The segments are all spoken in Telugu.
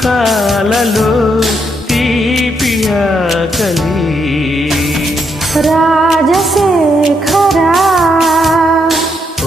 సుఖాలలో తీపియాకలి రాజశేఖరా.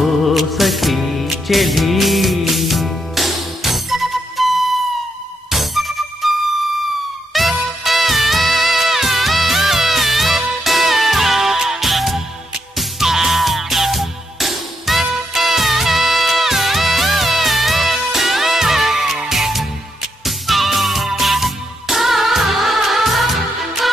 ఓ సఖీ చెలి.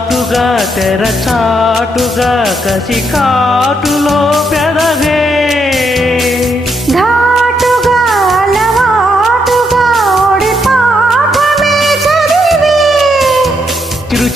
చాటుగా తెర చాటుగా కసి కాటులో పెదవే.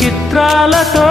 చిత్రాలతో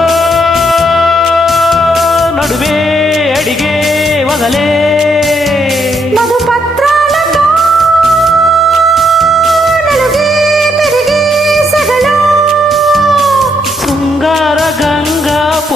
నడువే అడిగే వదలే.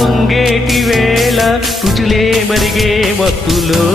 పొంగేటి వేళ రుచులే మరిగే మత్తులో.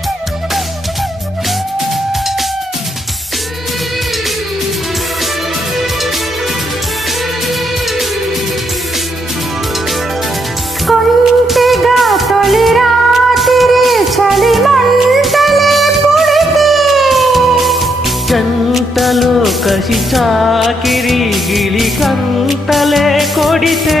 కసి చాకిరి గిలి కంతలే కొడితే.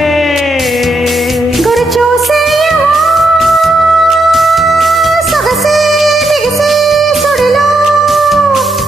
గురి చూసేయవా సొగసే దిగిసే సుడిలో.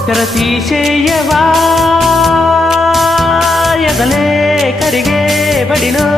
తెర తీసేయవా? ఎదలే కరిగే బడిలో.